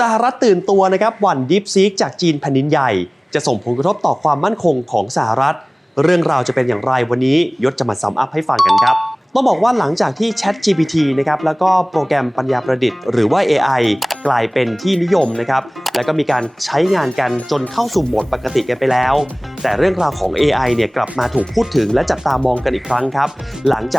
สหรัฐตื่นตัวนะครับหวั่นดิฟซีกจากจีนแผ่นดินใหญ่ จะส่งผลกระทบต่อความมั่นคงของสหรัฐ เรื่องราวจะเป็นอย่างไรวันนี้ยศจะมาซัมอัพให้ฟังกันครับ ต้องบอกว่าหลังจากที่ Chat GPT นะครับแล้วก็โปรแกรมปัญญาประดิษฐ์ หรือว่า AI กลายเป็นที่นิยมนะครับแล้วก็มีการใช้งานกันจนเข้าสู่โหมดปกติกันไปแล้ว แต่เรื่องราวของ AI เนี่ยกลับมาถูกพูดถึงและจับตามองกันอีกครั้งครับ หลังจ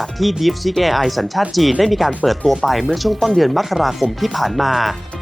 ากที่ DeepSeek AI สัญชาติจีนได้มีการเปิดตัวไปเมื่อช่วงต้นเดือนมกราคมที่ผ่านมา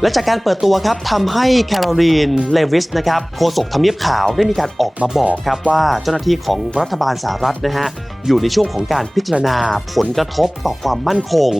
และจากการเปิดตัวครับทำให้แคโรลีนเลวิสนะครับโฆษกทำเนียบขาวได้มีการออกมาบอกครับว่าเจ้าหน้าที่ของรัฐบาลสหรัฐนะฮะอยู่ในช่วงของการพิจารณาผลกระทบต่อความมั่นคง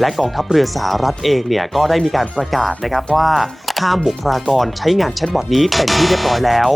และกองทัพเรือสหรัฐเองเนี่ยก็ได้มีการประกาศนะครับว่า ห้ามบุคลากรใช้งานแชทบอทนี้เป็นที่เรียบร้อยแล้ว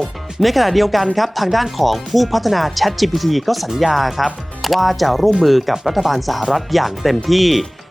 ในขณะเดียวกันครับทางด้านของผู้พัฒนา Chat GPT ก็สัญญาครับว่าจะร่วมมือกับรัฐบาลสหรัฐอย่างเต็มที่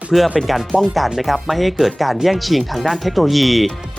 เพื่อเป็นการป้องกันนะครับไม่ให้เกิดการแย่งชิงทางด้านเทคโนโลยี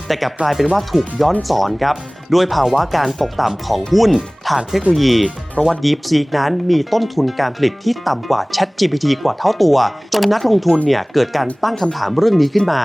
แต่กลับกลายเป็นว่าถูกย้อนสอนครับด้วยภาวะการตกต่ำของหุ้นทางเทคโนโลยี เพราะว่า DeepSeek นั้นมีต้นทุนการผลิตที่ต่ำกว่า ChatGPT กว่าเท่าตัว จนนักลงทุนเนี่ยเกิดการตั้งคำถามเรื่องนี้ขึ้นมา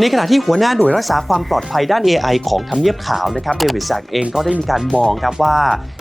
ในขณะที่หัวหน้าหน่วยรักษาความปลอดภัยด้าน AI ของทำเนียบขาวนะครับเดวิดแซกเองก็ได้มีการมองครับว่า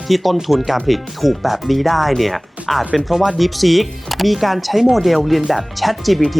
ที่ต้นทุนการผลิตถูกแบบนี้ได้เนี่ยอาจเป็นเพราะว่า DeepSeek มีการใช้โมเดลเรียนแบบ ChatGPT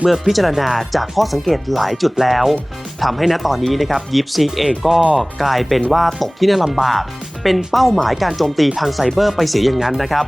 เมื่อพิจารณาจากข้อสังเกตหลายจุดแล้วทำให้ณตอนนี้นะครับ DeepSeek เองก็กลายเป็นว่าตกที่น่าลำบาก เป็นเป้าหมายการโจมตีทางไซเบอร์ไปเสียอย่างนั้นนะครับ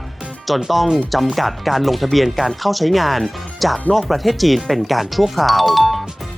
จนต้องจำกัดการลงทะเบียนการเข้าใช้งาน จากนอกประเทศจีนเป็นการชั่วคราว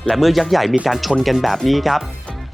และเมื่อยักษ์ใหญ่มีการชนกันแบบนี้ครับ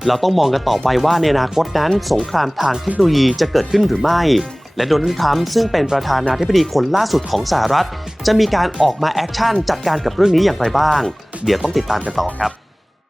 เราต้องมองกันต่อไปว่าในอนาคตนั้นสงครามทางเทคโนโลยีจะเกิดขึ้นหรือไม่ และโดนัลด์ทรัมป์ซึ่งเป็นประธานาธิบดีคนล่าสุดของสหรัฐ จะมีการออกมาแอคชั่นจัดการกับเรื่องนี้อย่างไรบ้าง เดี๋ยวต้องติดตามกันต่อครับ